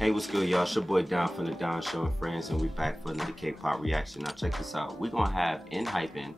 Hey, what's good, y'all? It's your boy Don from the Don Show and Friends, and we back for another K-pop reaction. Now, check this out. We're gonna have ENHYPEN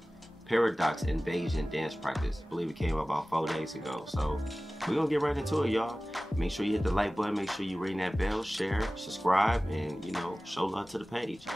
ParadoXXX Invasion dance practice. I believe it came about four days ago. So we're gonna get right into it, y'all. Make sure you hit the like button, make sure you ring that bell, share, subscribe, and you know, show love to the page.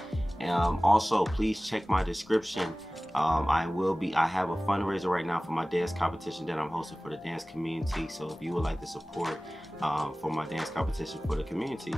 Um, also, please check my description. Um, I will be, I have a fundraiser right now for my dance competition that I'm hosting for the dance community. So if you would like to support um, for my dance competition for the community,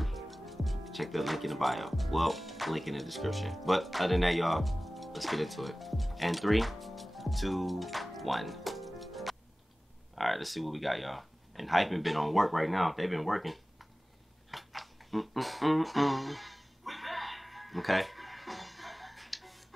check the link in the bio. Well, link in the description. But other than that, y'all, let's get into it. And three, two, one. All right, let's see what we got, y'all. And ENHYPEN been on work right now. They've been working. Mm -mm -mm okay.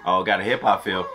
Oh, got a hip hop feel.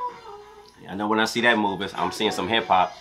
I know when I see that move, I'm seeing some hip hop.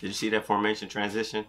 Did you see that formation transition?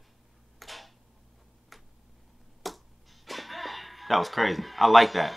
That was crazy. I like that.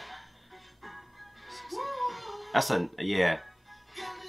That's a, yeah.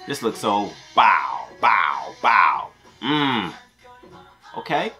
This looks so bow, bow, bow. Mmm. Okay.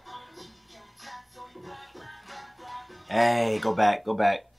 Hey, go back, go back.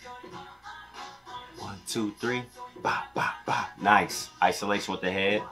One, two, three. Bah, bah, bah. Nice. Isolation with the head.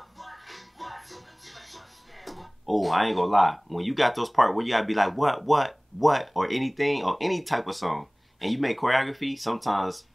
Oh, I ain't gonna lie. When you got those parts where you gotta be like, what, what, what, or anything, or any type of song, and you make choreography, sometimes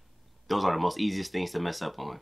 those are the most easiest things to mess up on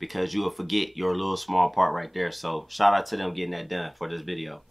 because you will forget your little small part right there. So shout out to them getting that done for this video.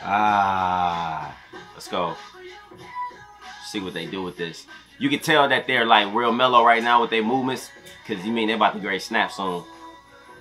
Ah, let's go. See what they do with this. You can tell that they're like real mellow right now with their movements because you mean they're about to great snap soon.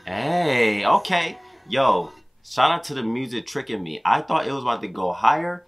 Hey, okay. Yo, shout out to the music tricking me. I thought it was about to go higher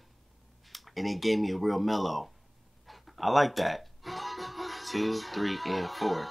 and it gave me a real mellow. I like that. Two, three, and four.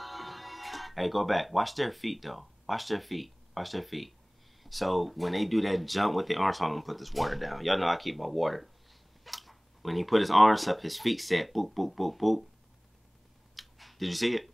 Hey, go back. Watch their feet though. Watch their feet. Watch their feet. So when they do that jump with the arms, I'm gonna put this water down. Y'all know I keep my water. When he put his arms up, his feet said boop, boop, boop, boop. Did you see it?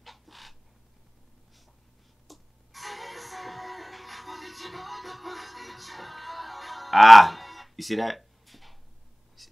Ah, you see that?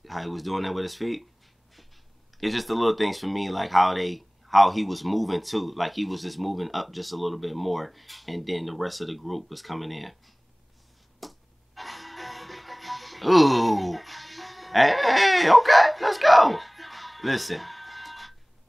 How he was doing that with his feet? It's just the little things for me, like how they, how he was moving too. Like he was just moving up just a little bit more, and then the rest of the group was coming in. Ooh. Hey, okay, let's go. Listen,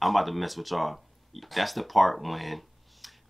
I'm about to mess with y'all. That's the part when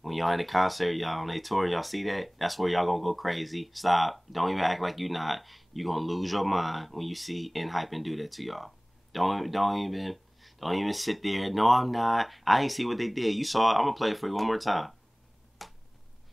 when y'all in the concert, y'all on a tour, y'all see that? That's where y'all gonna go crazy. Stop. Don't even act like you not. You're gonna lose your mind when you see ENHYPEN do that to y'all. Don't don't even don't even sit there. No, I'm not. I ain't see what they did. You saw it. I'm gonna play it for you one more time.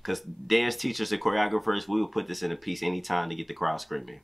Cause dance teachers and choreographers, we will put this in a piece anytime to get the crowd screaming.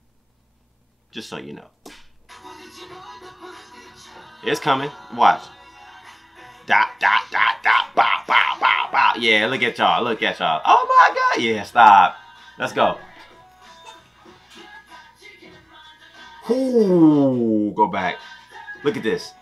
Just so you know. It's coming. Watch. Dot, dot, dot, dot, bow, bow, bow, bow. Yeah, look at y'all. Look at y'all. Oh my God. Yeah, stop. Let's go. Ooh, go back. Look at this.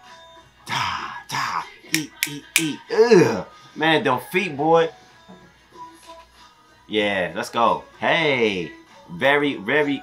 Eat, eat, eat. Ugh. Man, them feet, boy. Yeah, let's go. Hey. Very, very,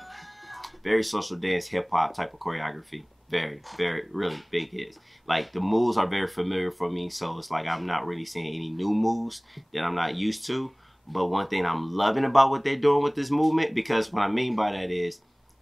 very social dance, hip hop type of choreography very, very, really big hits. Like the moves are very familiar for me, so it's like I'm not really seeing any new moves that I'm not used to. But one thing I'm loving about what they're doing with this movement, because what I mean by that is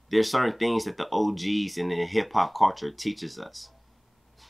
there's certain things that the OGs in the hip hop culture teaches us.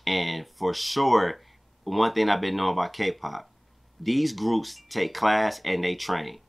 And for sure, one thing I've been knowing about K-pop, these groups take class and they train.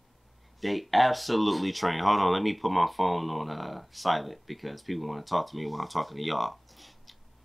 They absolutely train. Hold on, let me put my phone on uh, silent because people want to talk to me while I'm talking to y'all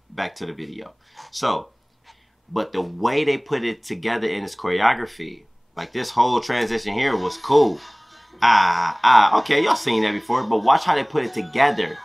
back to the video. So, but the way they put it together in its choreography, like this whole transition here was cool. Ah, ah, okay, y'all seen that before, but watch how they put it together.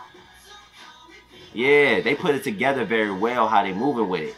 Yeah, they put it together very well, how they moving with it.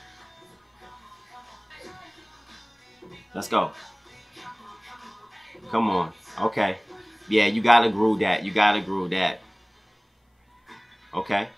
Let's go. Come on. Okay. Yeah, you gotta groove that. You gotta groove that. Okay.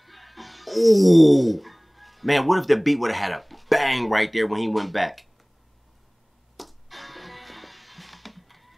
Ooh. Man, what if the beat would have had a bang right there when he went back?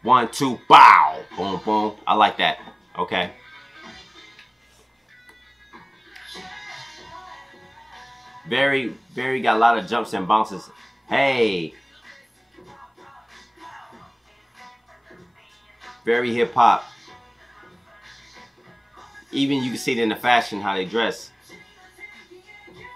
One, two, bow. Boom, boom. I like that. Okay. Very, very got a lot of jumps and bounces. Hey. Very hip hop. Even you can see it in the fashion how they dress.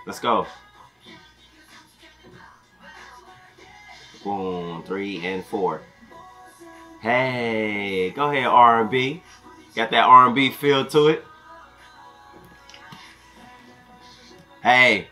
Let's go. Boom, three and four. Hey, go ahead R&B. Got that R&B feel to it. Hey.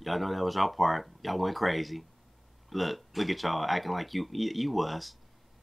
Y'all know that was y'all part. Y'all went crazy. Look, look at y'all acting like you, you, you was.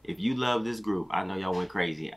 If you love this group, I know y'all went crazy.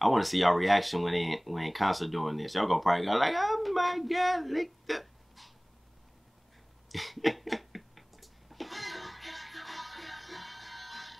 I want to see y'all reaction when they when in concert doing this. Y'all gonna probably go like, "Oh my god, lick the."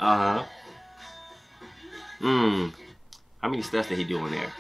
uh huh. Mmm. How many steps did he do in there?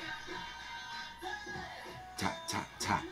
Tap tap tap.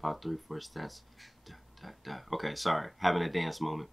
About three, four steps. Da, da, da. Okay, sorry. Having a dance moment.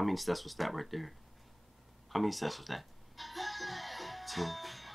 How many steps was that right there? How many steps was that? Two,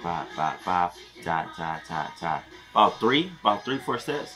five, five, five, ta, ta, ta, ta. About three, about three, four steps.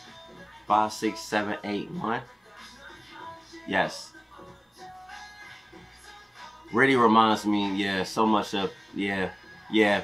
Five, six, seven, eight, one. Yes. Really reminds me, yeah, so much of, yeah, yeah.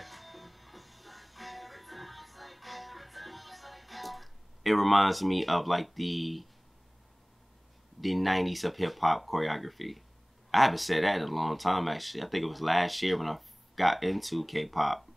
It reminds me of like the the 90s of hip hop choreography. I haven't said that in a long time actually. I think it was last year when I got into K-pop.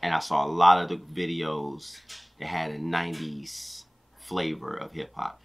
And I saw a lot of the videos that had a 90s flavor of hip hop.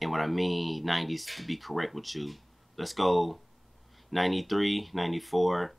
And what I mean 90s to be correct with you, let's go 93, 94,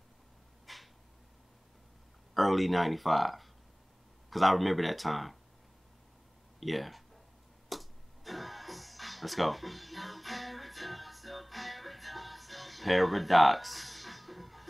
early 95. Cause I remember that time. Yeah. Let's go. Paradox.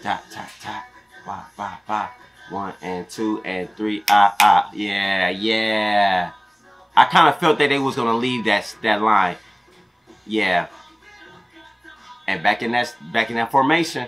Tap, tap, tap. Five, five, five. One and two and three. Ah, ah. Yeah, yeah. I kind of felt that they was going to leave that, that line. Yeah. And back in that back in that formation,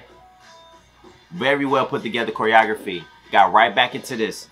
very well put together choreography. Got right back into this.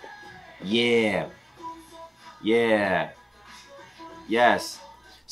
Yeah. Yeah. Yes.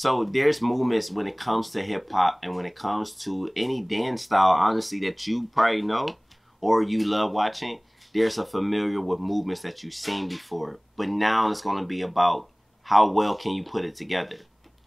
So there's movements when it comes to hip hop and when it comes to any dance style, honestly, that you probably know or you love watching. There's a familiar with movements that you've seen before. But now it's going to be about how well can you put it together.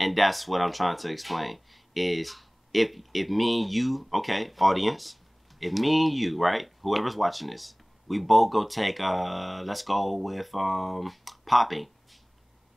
And that's what I'm trying to explain is if if me and you, okay, audience, if me and you, right, whoever's watching this, we both go take uh let's go with um popping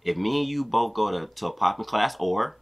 if me and you both go to, to a popping class or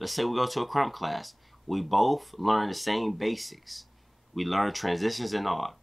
let's say we go to a krump class, we both learn the same basics. We learn transitions and all.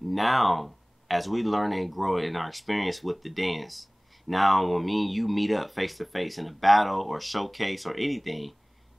Now, as we learn and grow in our experience with the dance, now when me and you meet up face to face in a battle or showcase or anything,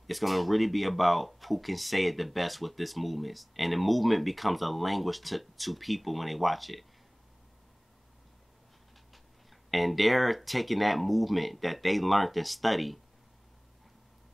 it's going to really be about who can say it the best with this movement. And the movement becomes a language to, to people when they watch it and they're taking that movement that they learned and study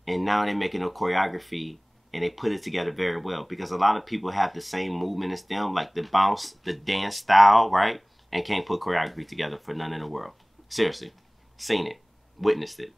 and now they're making a choreography and they put it together very well. Because a lot of people have the same movement as them like the bounce the dance style right? And can't put choreography together for none in the world. Seriously. Seen it. Witnessed it.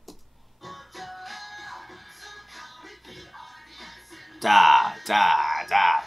Da da da.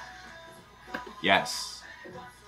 Yes.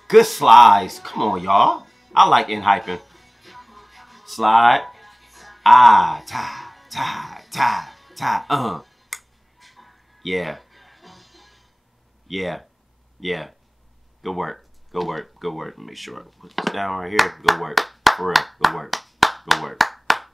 Good slides. Come on y'all. I like ENHYPEN slide. Ah, tie, tie, tie, tie, uh. Yeah. Yeah. Yeah. Good work. Good work. Good work. Make sure I put this down right here. Good work. For real. Good work. Good work.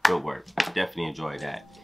Good work. Definitely enjoy that.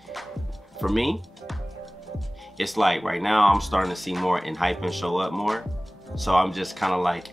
For me, it's like right now I'm starting to see more ENHYPEN show up more. So I'm just kind of like,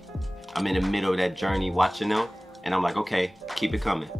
I'm in the middle of that journey watching them. And I'm like, okay, keep it coming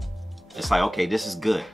it's like, okay, this is good.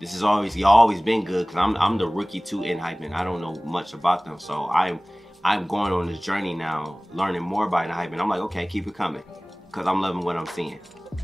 This is always, you always been good because I'm, I'm the rookie to ENHYPEN. I don't know much about them. So I'm, I'm going on this journey now, learning more about ENHYPEN. I'm like, okay, keep it coming because I'm loving what I'm seeing.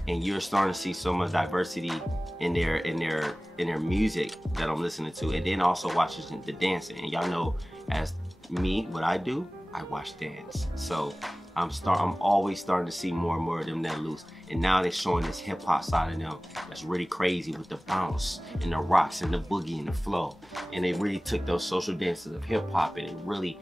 And you're starting to see so much diversity in their, in their, in their music that I'm listening to. And then also watching the dancing. And y'all know as me, what I do, I watch dance. So I'm start I'm always starting to see more and more of them that loose. And now they're showing this hip hop side of them that's really crazy with the bounce and the rocks and the boogie and the flow. And they really took those social dances of hip hop and really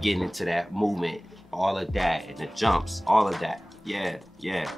getting into that movement, all of that, and the jumps, all of that. Yeah, yeah.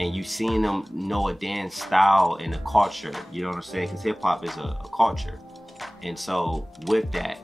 And you seeing them know a dance style and a culture, you know what I'm saying? Because hip hop is a, a culture. And so with that,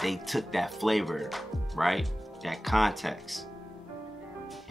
they took that flavor, right? That context,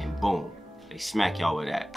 and boom, they smack y'all with that.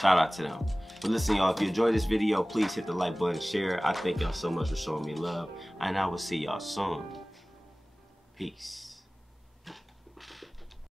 Shout out to them. But listen, y'all, if you enjoyed this video, please hit the like button, share. I thank y'all so much for showing me love. And I will see y'all soon. Peace.